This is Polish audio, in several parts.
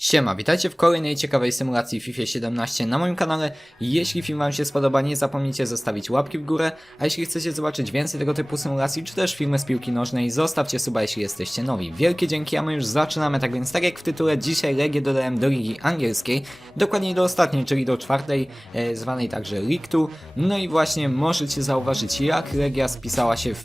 Siema, witajcie w kolejnej ciekawej symulacji FIFA 17 na moim kanale. Jeśli film wam się spodoba, nie zapomnijcie zostawić łapki w górę, a jeśli chcecie zobaczyć więcej tego typu symulacji, czy też filmy z piłki nożnej, zostawcie suba, jeśli jesteście nowi. Wielkie dzięki, a my już zaczynamy, tak więc tak jak w tytule, dzisiaj Legię dodałem do Ligi Angielskiej, dokładniej do ostatniej, czyli do czwartej, e, zwanej także League 2. No i właśnie możecie zauważyć, jak Legia spisała się w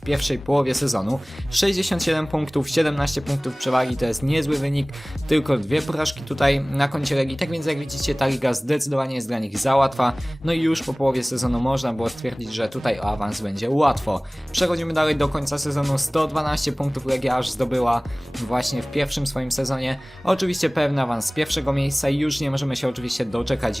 pierwszej połowie sezonu. 67 punktów, 17 punktów przewagi, to jest niezły wynik, tylko dwie porażki tutaj na koncie Legii, tak więc jak widzicie ta liga zdecydowanie jest dla nich za łatwa, no i już po połowie sezonu można było stwierdzić, że tutaj o awans będzie łatwo. Przechodzimy dalej do końca sezonu, 112 punktów Legia aż zdobyła właśnie w pierwszym swoim sezonie, oczywiście pewny awans z pierwszego miejsca i już nie możemy się oczywiście doczekać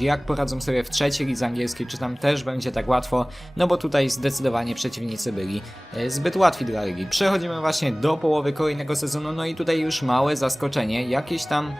jak poradzą sobie w trzeciej lidze angielskiej, czy tam też będzie tak łatwo, no bo tutaj zdecydowanie przeciwnicy byli e, zbyt łatwi dla Legii. Przechodzimy właśnie do połowy kolejnego sezonu, no i tutaj już małe zaskoczenie, jakieś tam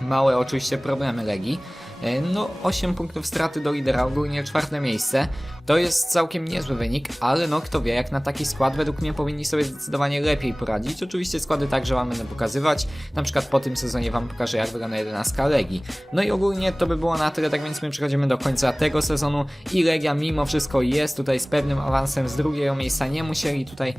małe oczywiście problemy Legii. E, No, 8 punktów straty do lidera, ogólnie czwarte miejsce. To jest całkiem niezły wynik, ale no kto wie, jak na taki skład według mnie powinni sobie zdecydowanie lepiej poradzić. Oczywiście składy także wam będę pokazywać, na przykład po tym sezonie wam pokażę jak wygląda 11 Legii. No i ogólnie to by było na tyle, tak więc my przechodzimy do końca tego sezonu i Legia mimo wszystko jest tutaj z pewnym awansem z drugiego miejsca. Nie musieli tutaj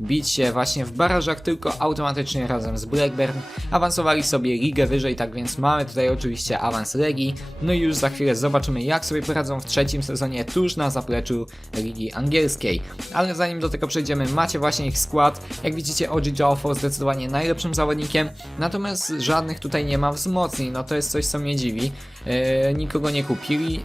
bić się właśnie w barażach, tylko automatycznie razem z Blackburn awansowali sobie ligę wyżej, tak więc mamy tutaj oczywiście awans Legii. No i już za chwilę zobaczymy jak sobie poradzą w trzecim sezonie tuż na zapleczu Ligi Angielskiej. Ale zanim do tego przejdziemy, macie właśnie ich skład. Jak widzicie OG Jalfo zdecydowanie najlepszym zawodnikiem, natomiast żadnych tutaj nie ma wzmocnień, no to jest coś co mnie dziwi. Eee, nikogo nie kupili,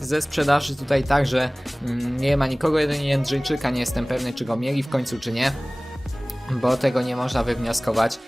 ze sprzedaży tutaj także mm, nie ma nikogo, jedynie Jędrzejczyka, nie jestem pewny czy go mieli w końcu czy nie bo tego nie można wywnioskować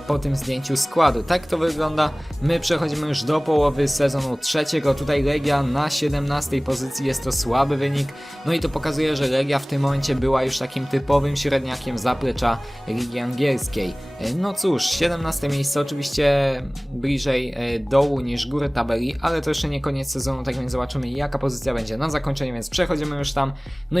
po tym zdjęciu składu. Tak to wygląda. My przechodzimy już do połowy sezonu trzeciego. Tutaj Legia na 17 pozycji jest to słaby wynik. No i to pokazuje, że Legia w tym momencie była już takim typowym średniakiem zaplecza Ligi Angielskiej. E, No cóż, 17 miejsce oczywiście bliżej e, dołu niż góry tabeli, ale to jeszcze nie koniec sezonu, tak więc zobaczymy jaka pozycja będzie na zakończenie, więc przechodzimy już tam. No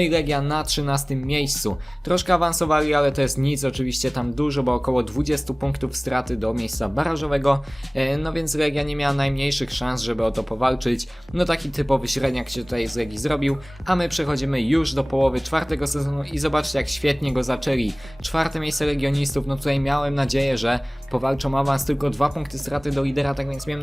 i Legia na 13 miejscu. Troszkę awansowali, ale to jest nic, oczywiście tam dużo, bo około 20 punktów straty do miejsca barażowego, E, no więc Legia nie miała najmniejszych szans, żeby o to powalczyć. No taki typowy średniak się tutaj z Legii zrobił, a my przechodzimy już do połowy czwartego sezonu i zobaczcie jak świetnie go zaczęli. Czwarte miejsce Legionistów, no tutaj miałem nadzieję, że powalczą awans, tylko dwa punkty straty do lidera, tak więc miałem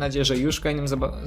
nadzieję, że już w kolejnym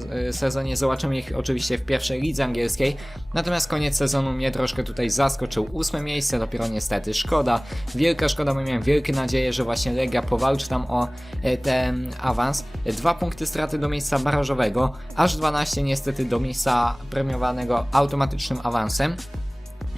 e, sezonie zobaczymy ich oczywiście w pierwszej lidze angielskiej. Natomiast koniec sezonu mnie troszkę tutaj zaskoczył. Ósme miejsce, dopiero niestety szkoda. Wielka szkoda, bo miałem wielkie nadzieje, że właśnie Legia powalczy tam o e, ten awans. Dwa punkty straty do miejsca barażowego, aż 12 niestety do miejsca premiowanego automatycznym awansem.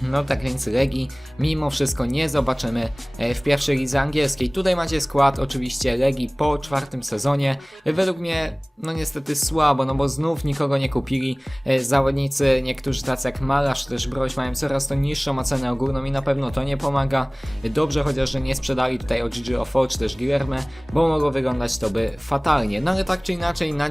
No tak więc Legii mimo wszystko nie zobaczymy e, w pierwszej lidze angielskiej. Tutaj macie skład oczywiście Legii po czwartym sezonie. Według mnie no niestety słabo, no bo znów nikogo nie kupili. E, Zawodnicy, niektórzy tacy jak Malarz też Broś mają coraz to niższą ocenę ogólną i na pewno to nie pomaga. Dobrze chociaż, że nie sprzedali tutaj OGG Ofo czy też Guilherme, bo mogło wyglądać to by fatalnie. No ale tak czy inaczej na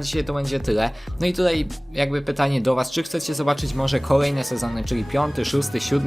dzisiaj to będzie tyle. No i tutaj jakby pytanie do Was, czy chcecie zobaczyć może kolejne sezony, czyli piąty, szósty, siódmy,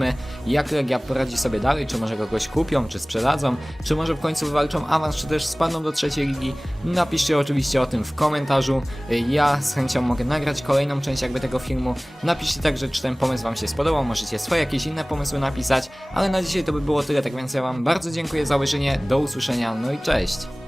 jak Legia poradzi sobie dalej, czy może kogoś kupią, czy sprzedadzą, czy może w końcu wywalczą awans, czy też spadną do trzeciej ligi. Napiszcie oczywiście o tym w komentarzu. Ja z chęcią mogę nagrać kolejną część jakby tego filmu. Napiszcie także, czy ten pomysł Wam się spodobał, możecie swoje jakieś inne pomysły napisać, ale na dzisiaj to by było tyle, tak więc ja Wam bardzo dziękuję za obejrzenie, do usłyszenia, no i cześć!